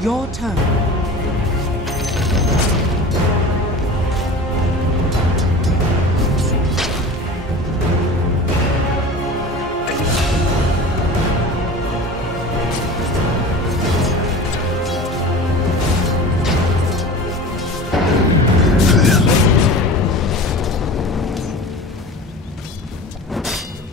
Your turn.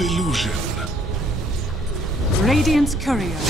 Of Illusion. Courier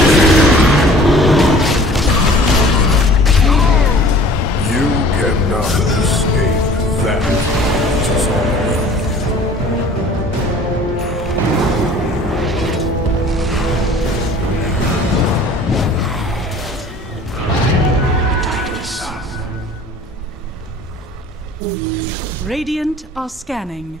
Are scanning.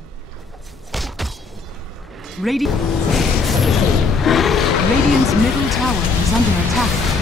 Radi Radiant's middle tower is under attack.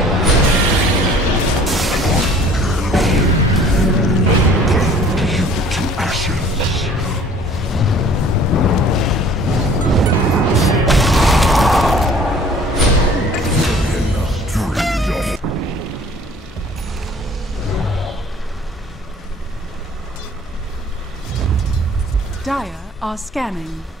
Are scanning.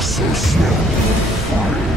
So slow.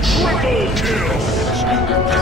Triple kill!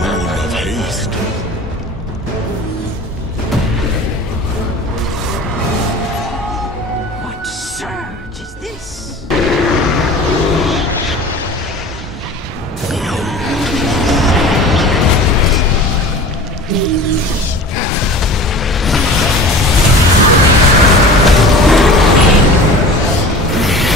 Moon of haste.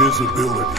Invisibility.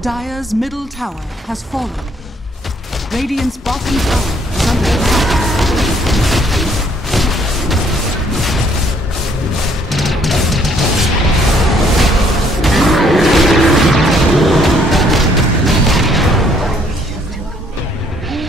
Dire's middle tower has fallen. Radiant's bottom tower is under attack.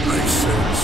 I sense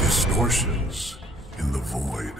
distortions in the void.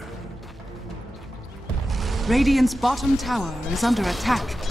Radiant's bottom tower is under attack.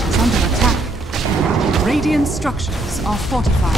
Radiant structures are fortified.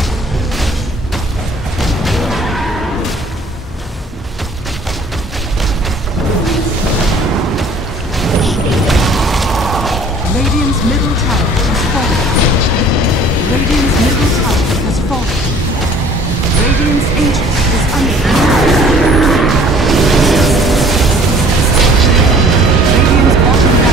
Radiant's middle tower has fallen. Radiant's middle tower has fallen. Radiant's ancient is under